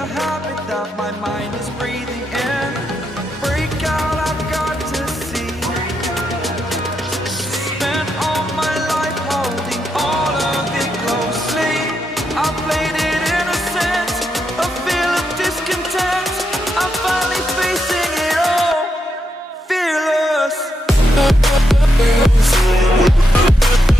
the habit that my mind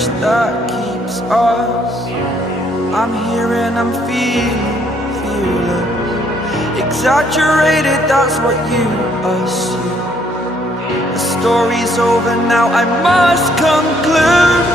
bridge that keeps us. I'm here and I'm feeling fearless. Exaggerated, that's what you assume. The story's over now, I must conclude.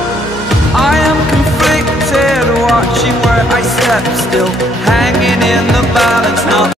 I am conflicted, watching where I step still,